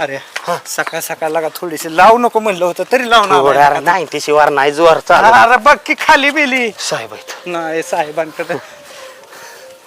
अरे सकाळ सकाळ लागा थोडीशी लावू नको म्हणलं होतं तरी लावून नाही शिवार नाही जोर चालू. अरे बघ की खाली बिली. साहेब आहेत. नाही साहेबांकडे.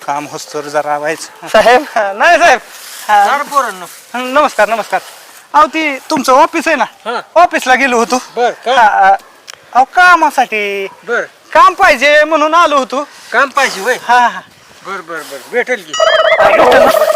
काम होस्तोर जरा व्हायचं. साहेब? नाही साहेब. हा, नमस्कार नमस्कार. अहो ती तुमचं ऑफिस आहे ना? ऑफिसला गेलो होतो. बर हा, हा. अहो कामासाठी. बर. काम पाहिजे म्हणून आलो होतो. काम पाहिजे वय. हा हा. बर बर बर. भेटेल की.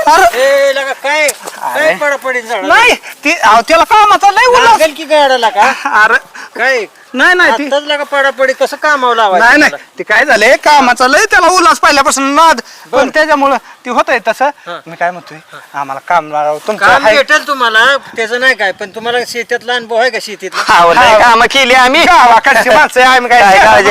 अरे, ए लगा काय काय पडापडी झाड नाही ती अहो त्याला कामाचा लय उल्हास लागेल की गाडाला का? अरे. काय? नाही नाही ती आताच लगा पडापडी कसं कामावं लावायचं नाही नाही त्याला? ते काय झालंय? कामाचा लय त्याला उल्हास पहिल्यापासून नाद. पण त्याच्यामुळं ते होतंय तसं. मी काय म्हणतोय? आम्हाला काम लावा तुमचं काम आहे- भेटेल तुम्हाला. त्याचं नाही काय पण तुम्हाला शेतातला अनुभव आहे का शेतीतला? हा काम केली आम्ही. गावाकडची माणसं आहे, आम्ही काय काय काळजी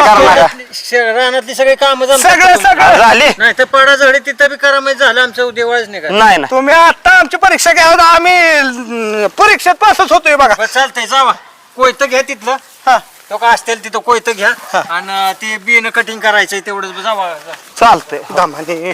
करू नका. शेतातली- शे- रानातली सगळी कामं सगळं सगळं. झाली. नाही तर पडा झडे तिथं बी करा माहिती झालं आमचं देवळच नाही का नाही ना तुम्ही आता आमची परीक्षा घ्या होता आम्ही अं, परीक्षेत पासच होतोय बघा. चालतंय जावा. कोयतं घ्या तिथलं. हा. तो का असतील तिथं कोयतं घ्या. आणि ते बिन कटिंग करायचंय तेवढंच जावा. चालतंय. दमाने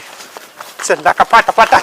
चल का पाटा पाटा.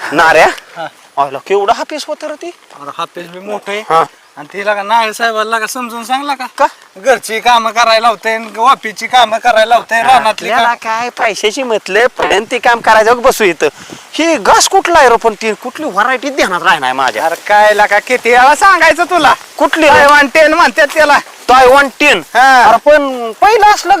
नाऱ्या हा. आयला केवढा हापीस होत रे ती? अरे हा पेज बी मोठं आहे. हा. आणि तिला का नाळे साहेबाला का समजून सांगला का? का? घरची कामं करायला लावते ऑफिसची कामं करायला लावते रानातली आपल्याला काय पैशाची म्हटलं पण ते काम करायचं बसू इथं? ही घास कुठला आहे रे पण ती? कुठली व्हरायटी ध्यानात राहणार माझ्या? अरे काय लागा किती वेळा सांगायचं तुला? कुठली वन टेन म्हणतात त्याला. तायवान टेन हा. अरे पण पहिलं असलं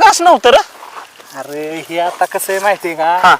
घास नव्हतं रे. अरे हे आता कसं आहे माहितीये का? हा.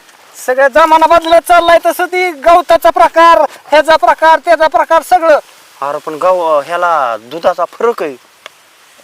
सगळं जमाना बदलत चाललाय तसं ती गवताचा प्रकार ह्याचा प्रकार त्याचा प्रकार सगळं. अरे पण गाव ह्याला दुधाचा फरक आहे.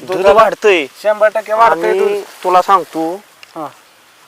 दूध दुधाला- वाढतंय. शंभर टक्के वाढतंय आणि दूध. तुला सांगतो हा.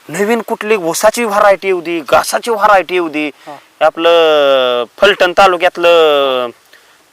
नवीन कुठली ऊसाची व्हरायटी येऊ दे घासाची व्हरायटी येऊ दे. आपलं फलटण तालुक्यातलं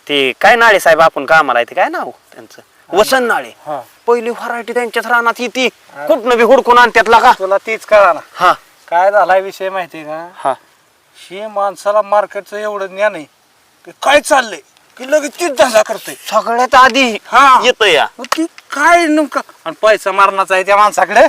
ते काय नाळे साहेब आपण कामाला आहे ते काय नाव त्यांचं? वसन नाळे. हा. पहिली व्हरायटी त्यांच्याच रानात येते. कुठनं बी हुडकून आणत्यात लागा. तुला तीच कळा ना हा. काय झालाय विषय माहितीये का? हा. ही माणसाला मार्केटचं एवढं ज्ञान आहे की काय चाललंय? की लगेच तीच धंदा करतोय. सगळ्यात आधी हा. येत या. मग ती काय नेमकं? आणि पैसा मारण्याचा आहे त्या माणसाकडे?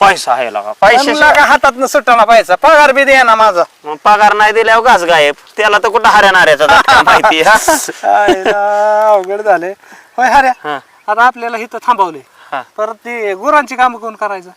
पैसा आहे लागा. पैशाशिवाय का हातात सुटाना पैसा. पगार बी दे ना माझा. मग पगार नाही दिल्यावर घास गायब. त्याला तर कुठं हऱ्याणाऱ्याचा धक्का माहिती अवघड झाले. होय हऱ्या. हा. आता आपल्याला इथं थांबवले हा. परत ती गुरांची कामं कोण करायचं?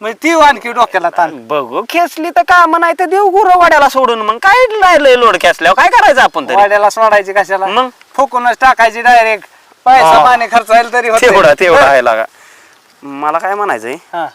म्हणजे ती आणखी डोक्याला ताण. बघू खेचली तर काम नाही तर देऊ गुरु वाड्याला सोडून मग. काय राहिलंय लोड खेचल्यावर? काय करायचं आपण तरी? वाड्याला सोडायची कशाला? मग? फुकूनच टाकायची डायरेक्ट पैसा हा. पाणी खर्च होईल तरी होतंय. तेवढा तेवढा आहे लागा. मला काय म्हणायचंय? हा.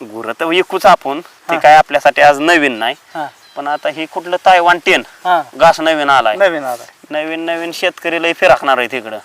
गुर तर विकूच आपण. ते काय आपल्यासाठी आज नवीन नाही. हा. पण आता ही कुठलं तायवान टेन. हा. घास नवीन आलाय. नवीन आलाय. नवीन नवीन शेतकरी लय फिरकणार आहे तिकडं.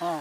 हा.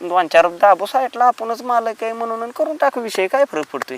दोन चार दाबू साईडला आपणच मालक आहे म्हणून आणि करून टाकू विषय. काय फरक पडतोय?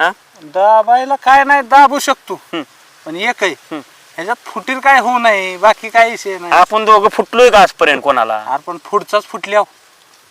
हा? दाबायला काय नाही दाबू शकतो. हम्म. पण एक आहे हम्म. ह्याच्यात फुटीर काय होऊ नये बाकी काही विषय नाही. आपण दोघं फुटलोय का आजपर्यंत कोणाला? आपण पुढचाच फुटल्या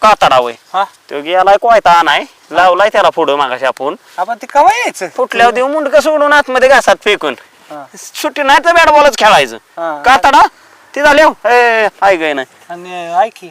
कातडावय हा? तो गेलाय कोयता आणाय लावलाय त्याला पुढं मागाशी आपण. आपण ते कवा यायचं? फुटल्यावर देऊ मुंडक सोडून आतमध्ये घासात फेकून. हा. सुट्टी नाही तर बॅट बॉलच खेळायचं. हा. कातडा ते झाले ऐक नाही. आणि ऐक की.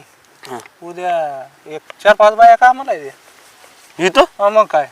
उद्या एक चार पाच बाया कामाला आहे इथं? हा, मग काय?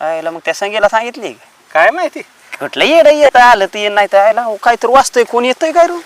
आयला मग त्या संगीला सांगितली काय माहिती? म्हटलं येड येत आलं ते नाही तर आयला हो, काहीतरी वाचतंय कोण येतंय काय रू?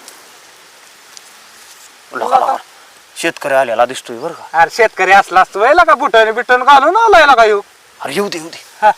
लका, लका. शेतकरी आलेला दिसतोय बरं का. अरे शेतकरी असला असतो व्हायला का बुटन बिटन घालून आलाय का येऊ अरे येऊ दे येऊ दे. हा.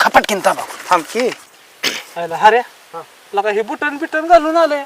खपाट किन थांबा. थांब की. अरे लका हे बुटन बिटन घालून आलंय.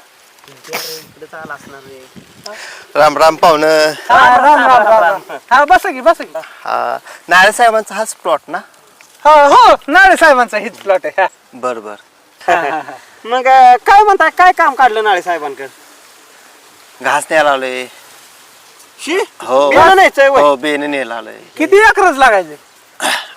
राम राम पाहुणं. हा, राम राम राम राम हा बस की बस की. हा नाळे साहेबांचा हाच प्लॉट ना? हो हो नाळे साहेबांचा हिच प्लॉट आहे. हा. बर बर हा, हा, हा. मग अं, काय म्हणताय काय काम काढलं नाळे साहेबांकडे? घास न्यायला आलोय. शी? हो. बियाणं न्यायचंय होय. हो बेने न्यायला आलोय. किती अकराच लागायचे?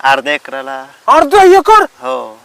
अर्ध्या एकराला. अर्धा एकर? हो.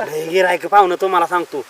गिरायक पाहुणं तुम्हाला सांगतो.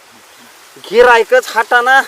गिरायकच हाताना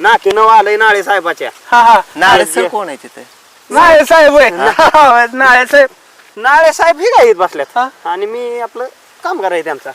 नाकी नव आलंय नाळे साहेबाच्या. हा हा. नाळे सर कोण आहे तिथे? नाळे साहेब हा, नाळे साहेब. नाळे साहेब ही गाईत बसल्यात. हा. आणि मी आपलं काम करायचं त्यांचा.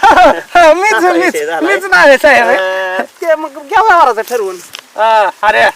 मीच मीच. मीच नाळे साहेब आहे. ते मग घ्या व्यवहाराचं ठरवून. हा, अरे.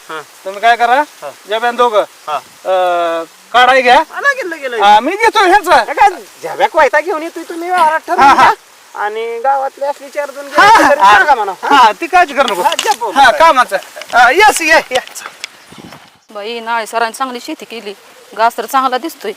तुम्ही काय करा? जब्यान दोघं. हा. काढाय घ्या. आला गेलं गेलं हा, मी घेतो ह्याचा. काय झ्याब्याक वायता घेऊन येतोय तुम्ही व्यवहारात हा ठरवून. आणि गावातले असले चार दोन हा, गेले तरी सांगा हा म्हणा हा, ती काळजी करू नको. हा कामाचं. हा, यस ये ये. बाई नाळे सरांनी चांगली शेती केली. घास तर चांगला दिसतोय.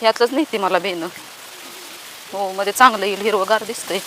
ह्यातलंच नाही ती मला बेन. हो मध्ये चांगलं येईल हिरवगार दिसतंय.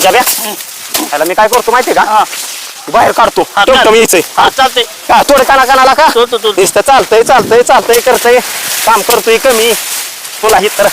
जाब्या त्याला मी काय करतो माहितीये का? बाहेर काढतो. ठेवतो मी यायचंय चालते का थोडं काना कानाला का नुसतं चालतंय चालतंय चालतंय करतंय. काम करतोय कमी. तुला ही तर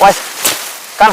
वाय. कान.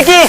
की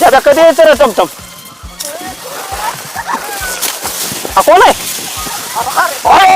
दादा कधी यायचं रे टमटम हा कोण आहे?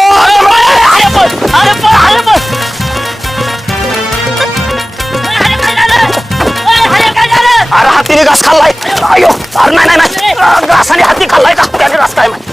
हातीने घास खाल्लाय. अयो अरे नाही नाही नाही. घासाने हाती खाल्लाय का? त्याने घास काय माहिती?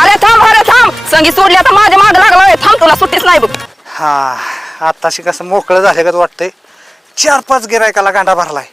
अरे थांब अरे थांब. संगी सोडली आता माझ्या माग लागला थांब तुला सुट्टीच नाही बघ. हा आताशी कसं मोकळं झालं का वाटतंय. चार पाच गिरायकाला गांडा भरलाय.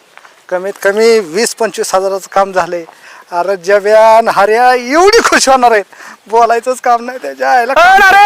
कमीत कमी वीस पंचवीस हजाराचं काम झालंय. अरे जव्यान हऱ्या एवढी खुश होणार आहेत. बोलायचंच काम नाही त्याच्या अरे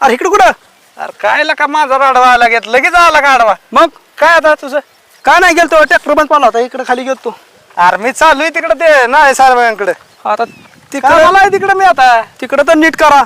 अरे इकडे कुठं? अरे काय का माझा राडवा आला घेत. लगेच आला का आडवा? मग? काय आता तुझं? काय नाही गेलतो? ट्रॅक्टर बंद पाला होता. इकडे खाली गेलतो. अरे मी चालू आहे तिकडे ते नाही साहेबांकडे. आता तिकडे मला तिकडे मी आता. तिकडे तर नीट करा.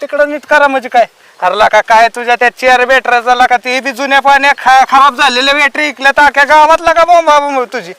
तिकडं नीट करा म्हणजे काय? अरे लाका काय तुझ्या त्या चेअर बॅटऱ्याचा लाका ते बी जुन्या पाण्या खा खराब झालेल्या बॅटरी इकल्या ताक्या गावातला का बोंबा बोंब तुझी.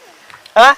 हा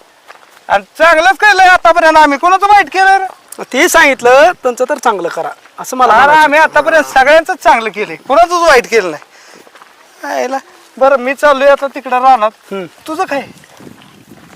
आणि चांगलंच केलंय आतापर्यंत. आम्ही कोणाचं वाईट केलं रे? ते सांगितलं त्यांचं तर चांगलं करा. असं मला अरे म्हणायचं. आम्ही आतापर्यंत सगळ्यांच चांगलं केलंय. कोणाचंच वाईट केलं नाही. आयला. बरं मी चाललोय आता तिकडे राहणार तुझं काय?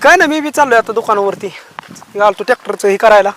काय नाही मी बी चाललोय आता दुकानावरती. घालतो ट्रॅक्टरचं हे करायला.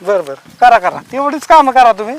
बर बर. करा करा. तेवढीच काम करा तुम्ही.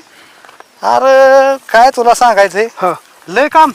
अरे काय तुला सांगायचंय? हा. लय काम.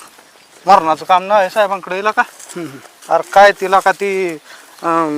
मरणाचं काम नाही साहेबांकडे येईल का? अरे काय तिला का ती अं,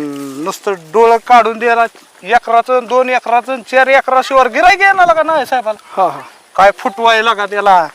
नुसतं डोळं काढून द्यायला एकराचं दोन एकराचं चार एकराशिवर गिराय घेणार का नाही साहेबाला? हा हा. काय फुटवायला का त्याला?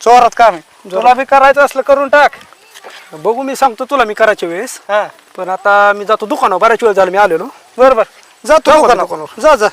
चोरात काम आहे. तुला बी करायचं असलं करून टाक. बघू मी सांगतो तुला मी करायच्या वेळेस. हा. पण आता मी जातो दुकानावर बऱ्याच वेळ झाला मी आलेलो. बर बर जातो जाऊ का दुकानावर. दुकानावर? जा जा.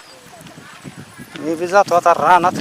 मी बी जातो आता रानात.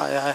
आय, आय.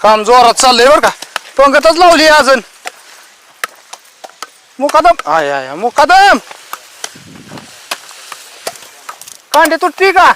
काम जोरात चाललंय बरं का. पंगतच लावली अजून. मुकादम. आय आय मुकादम. कांडे तुटती का?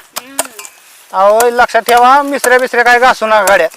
अहो लक्षात ठेवा मिसऱ्या बिसऱ्या काय घासू नका गाड्या.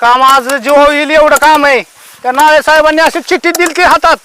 काम आज जीव येईल एवढं काम आहे. त्या नाळे साहेबांनी अशी चिठ्ठी दिली की हातात.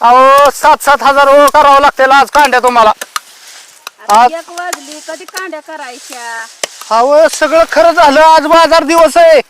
अहो सात सात हजार ओ करावं लागतील आज कांड्या तुम्हाला. आज एक वाजली कधी कांड्या करायच्या? अहो सगळं खरं झालं आज बाजार दिवस आहे.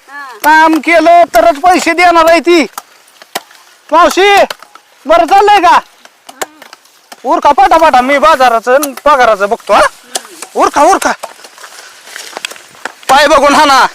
काम केलं तरच पैसे देणार आहे ती. मावशी! बरं चाललंय का? उरका पाठा पाठा मी बाजाराचं पगाराचं बघतो हा. उरका उरका. पाय बघून हा ना.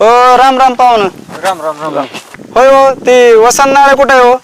हो राम राम पाहुणं. राम राम राम राम. होय हो ते वसंत नाळे कुठे आहे हो?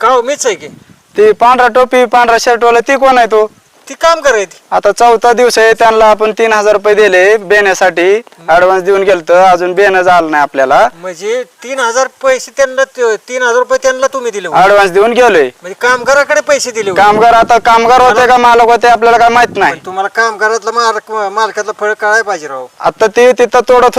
का हो, मीच आहे की. ते पांढरा टोपी पांढरा शर्ट वाला ते कोण आहे तो? ती काम करायची आता चौथा दिवस आहे त्यांना आपण तीन हजार रुपये दिले बेण्यासाठी. ऍडव्हान्स देऊन गेलतो अजून बेन झालं नाही आपल्याला. म्हणजे तीन हजार पैसे त्यांना तीन हजार रुपये त्यांना तुम्ही दिले होते. ऍडव्हान्स देऊन गेलोय. म्हणजे कामगाराकडे पैसे दिले होते. कामगार आता कामगार होते का मालक होते आपल्याला काय माहीत नाही. पण तुम्हाला कामगारातला मालक मालकातला फरक कळायला पाहिजे राव. आता ते तिथं तोडत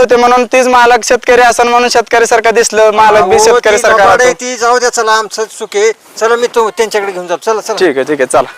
होते म्हणून तीच मालक शेतकरी असन म्हणून शेतकरी सारखं दिसलं मालक बी अहो, शेतकरी ती सारखा लबाड आहे, राहतो. ती जाऊ द्या चला आमचं चुके चला मी तो त्यांच्याकडे घेऊन जातो. चला चला. ठीक आहे ठीक आहे चला.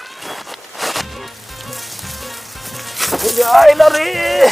आयला रे.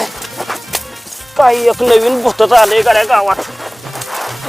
काही एक नवीन भूतच आले गाड्या गावात.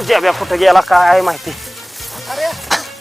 जेव्या कुठं गेला काय माहिती.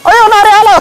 अयो ना रे आला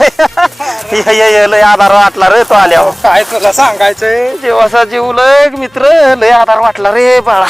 लय आधार वाटला रे तो आल्यावर काय तुला सांगायचंय? जेव्हा जीव लय मित्र लय आधार वाटला रे बाळा.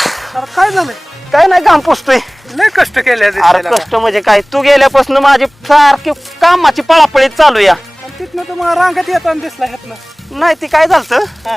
काय झालंय? काय नाही काम पुसतोय. लय कष्ट केले अरे कष्ट म्हणजे काय? तू गेल्यापासून माझी सारखी कामाची पळापळी चालू या तिथनं तुम्हाला रांगत येताना दिसला ह्यातनं. नाही ती काय झालं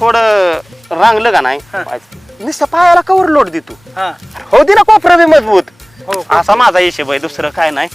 थोडं रांगलं का नाही? नुसतं पायाला कवर लोट दे तू हा. हो दे ना कोपरा बी मजबूत. हो असा माझा हिशेब आहे दुसरं काय नाही.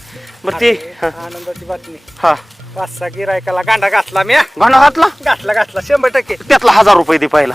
बरं ती हा, आनंदाची बातमी. हा. पाच सहा गिरायकाला गांडा घातला मी गाणं घातला? घातला घातला शंभर टक्के. त्यातला हजार रुपये दे पहिला.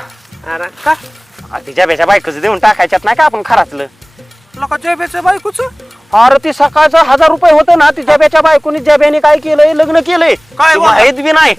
अरे का? आ, तिच्या बेच्या बायकोचं देऊन टाकायच्यात नाही का आपण खरातलं? लोक जेबेचं बायकोच? अरे ती सकाळचं हजार रुपये होतं ना ती जब्याच्या बायकोनी जब्याने काय केलंय लग्न केलंय. काय ती? माहीत बी नाही.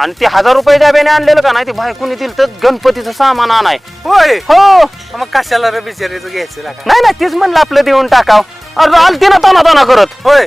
आणि ते हजार रुपये जब्याने आणलेलं का नाही ते बायकोनी दिलं तर गणपतीचं सामान आणाय. होय? हो. मग कशाला रे बिचारीचं घ्यायचं लागा? नाही नाही तीच म्हणलं आपलं देऊन टाकाव. अरे आलती ना ताना ताना करत. होय.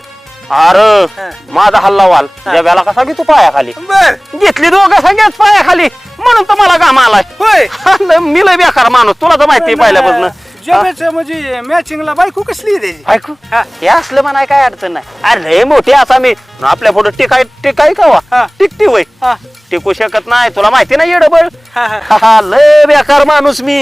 अरे. माझा हल्ला वाल. जब्याला कसा घेतो पायाखाली? बर. घेतली दोघं सगळ्याच पायाखाली. म्हणून तर मला काम आलाय. होय. लय- मी लय बेकार माणूस. तुला तर माहिती पहिल्यापासून. जेबेचं म्हणजे मॅचिंगला बायको कसली आहे त्याची? ऐकू हा. हे असलं म्हणाय काय अडचण नाही. अरे लय मोठी असा मी. आपल्या पुढे टिकाय टिकाय का हा. वा टिकटी वय. हा. टिकू शकत नाही. तुला माहिती नाही येडबळ? हा, हा. हा, हा, लय बेकार माणूस मी.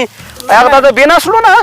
एकदा तर बिन असलो ना.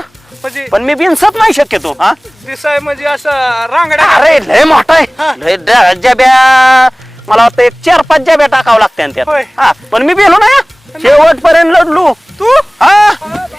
म्हणजे पण मी बिनसत नाही शक्यतो हा. दिसाय म्हणजे असं रांगडा अरे लय मोठा हा. आहे लय ड- जब्या मला वाटतं एक चार पाच जब्या टाकावं लागते होय. त्यात हा. पण मी बेलो ना शेवटपर्यंत लढलो. तू? हा?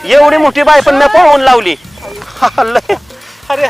एवढी मोठी बाय पण मी पळवून लावली. लय. अरे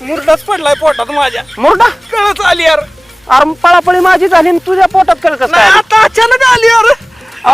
मुरडाच पडलाय पोटात माझ्या. मुर्दा कळत आली यार. अरे पळापळी माझी झाली आणि तुझ्या पोटात कळ कसं काय नाही आली? आता अचानक आली यार.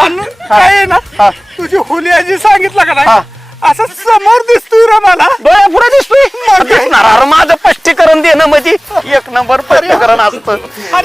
आणि काय आहे ना हा. तुझी होलियाजी सांगितलं का हा. नाही असं समोर दिसतोय रे मला. डोळ्या पुढे दिसतोय? दिसणार. अरे माझं स्पष्टीकरण देणं म्हणजे एक नंबर स्पष्टीकरण असतं.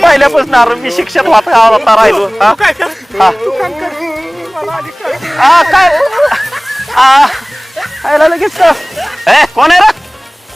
पहिल्यापासून अरे मी शिक्षक होता होता राहिलो. हा? काय कर हा. तू काम. आ, काय? आ, आयला लगेच का? ए, कोण आहे रे?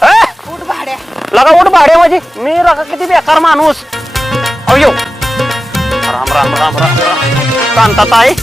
ए? लगा उठ भाड्या माझी. मी रका किती बेकार माणूस. अयो राम राम राम राम राम. शांताताई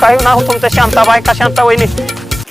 काय नाव तुमचं? शांताबाई का शांता वहिनी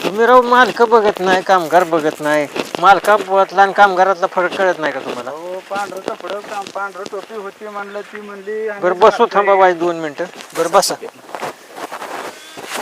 तुम्ही राव मालक बघत नाही कामगार बघत नाही. मालकातला आणि कामगारातला फरक कळत नाही का तुम्हाला? पांढरं कपडं पांढरं टोपी होती म्हणलं ती म्हणली बरं बसू थांबा बाई दोन मिनिटं. बरं बसा.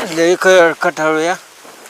लय क- कटाळूया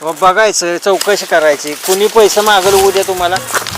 व बघायचं चौकशी करायची. कुणी पैसे मागल उद्या तुम्हाला.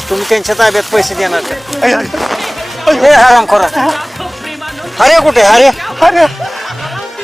तुम्ही त्यांच्या ताब्यात पैसे देणार का? हे आराम करा हरे कुठे? हरे? अरे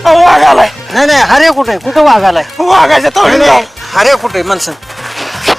वाघ आलाय नाही नाही हरे कुठे? कुठं वाघ आलाय वाघाच्या हरे कुठे? मनसन.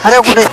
हरे कुठे?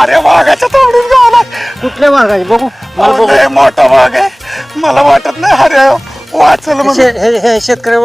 अरे वाघाच्या तोडून गावला कुठल्या वाघाचे? बघू. मला बघू. मोठा वाघ आहे. मला वाटत नाही अरे वाचल हे हे शेतकरी?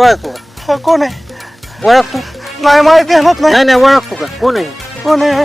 हा, कोण आहे? ओळखतो? नाही माहिती ध्यानात नाही. नाही नाही ओळखतो का? कोण आहे? कोण आहे?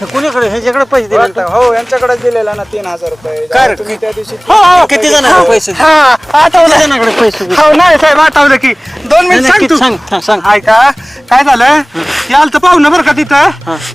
हे कोणीकडे? ह्याच्याकडे पैसे दिले तू? हो यांच्याकडे दिलेला ना तीन हजार रुपये. काय रे? तुम्ही त्या दिवशी हो, हो. किती जणांकडे पैसे दिले? हा आठवलं. जणांकडे पैसे दिले? हो नाही साहेब आठवलं की. दोन नाही, मिनिट नाही, सांग किती तू. सांग हा, सांग. ऐका काय झालं? याल तर पाहुणं बरं का तिथं?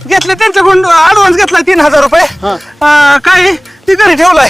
घेतले त्यांच्याकडून ऍडव्हान्स घेतलाय तीन हजार रुपये. अं, काय? ती घरी ठेवलाय.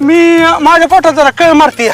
मी माझ्या पोटात जरा कळ मारते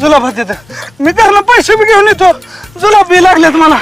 जुलाब तिथं मी घरनं पैसे बी घेऊन येतो. जुलाब बी लागलेत मला.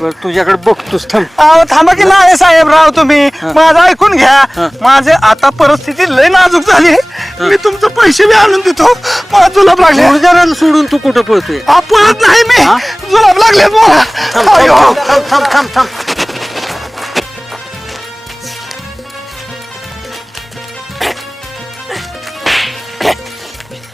बरं, तुझ्याकडे बघतोस थांब. अहो थांबा की नाही साहेब राव तुम्ही. माझं ऐकून घ्या. माझे आता परिस्थिती लय नाजूक झाली. मी तुमचे पैसे बी आणून देतो. मला जुलाब लागले. सोडून तू कुठं पळतोय? हा, पळत नाही मी. जुलाब लागलेत मला. थांब अयो. थांब थांब थांब थांब.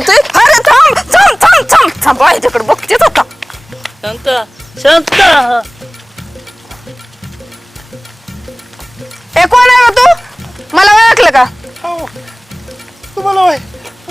येतोय अरे थांब थांब थांब थांब. थांब माझ्याकडे बघतेच आता शांत शांत. ए कोण आहे गं तू? मला ओळखलं का? हो. तुम्हाला होय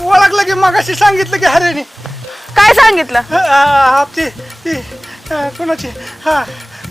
ओळखलं की मगाशी सांगितलं की हरेनी. काय सांगितलं? हा, हा, ती ती हा, कोणाची? हा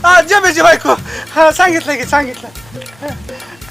हा जबेची बायको. हा सांगितलं की सांगितलं. हा,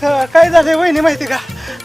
हा, काय झालंय वहिनी माहिती का?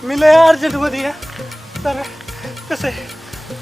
मी लय अर्जंटमध्ये या तर कसं आहे?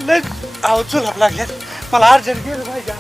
लय अहो जुलाब लागल्यात मला अर्जंट गेलं पाहिजे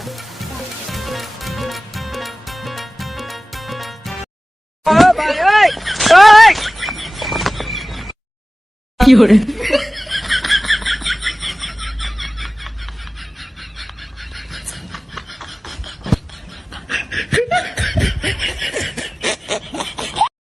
ओय, ओय.